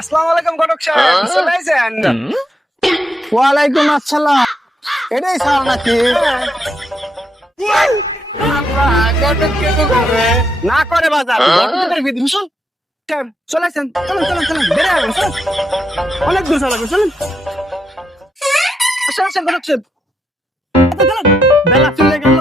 আসসালামু আলাইকুম ঘটক সাহেব। চলে আইছেন ওয়ালাইকুম আসসালাম। এটাই স্যার নাকি? না করে বাজার। ঘটকের বিধি। শুন সাহেব, চলে আইছেন চলুন চলুন চলুন। বেড়ে আসুন চলুন। অনেক দূর চালাবে চলুন। আসেন আসেন ঘটক সাহেব। চলুন, চলুন। বেলা চলে গেল।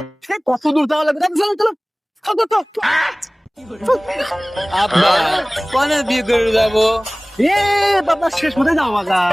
কত দূর যাওয়া লাগবে? চলুন চলুন চলুন। চল, চল, চল। কোনে বিয়ে করে যাব? এ বাবা শেষ মধ্যে যাও বাজার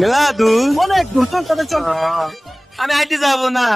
মেলা দূর অনেক দূর চল তাদের চল। আমি হাইটে যাব না।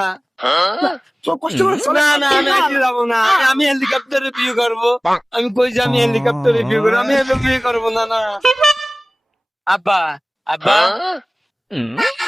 কষ্ট করে না না আমি যাব না। আমি হেলিকপ্টারে বিয়ে করব। আমি কইছি আমি হেলিকপ্টারে বিয়ে করব? আমি বিয়ে করব না না। আব্বা আব্বা।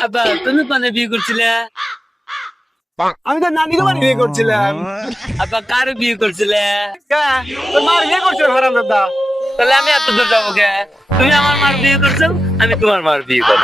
আব্বা তুমি কোনে বিয়ে করছিলে? আমি তো নানিকে বাড়ি বিয়ে করছিলাম। আব্বা কার বিয়ে করছিলে? কা, তোর মার বিয়ে করছিল হারাম দাদা তাহলে আমি এত দূর যাব কে? তুমি আমার মার বিয়ে করছ আমি তোমার মার বিয়ে করব।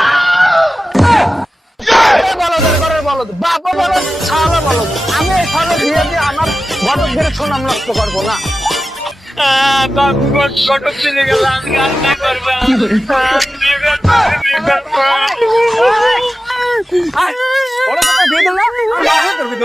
বলো তোর ঘরের বলো তো। বাবা বলো ছালা বলো আমি এই সালে দিয়ে আমার ঘটকদের সুনাম নষ্ট করব না। আহ, বাপ, কট- কটক চলে গেল আমি না করব। ওরা করবি।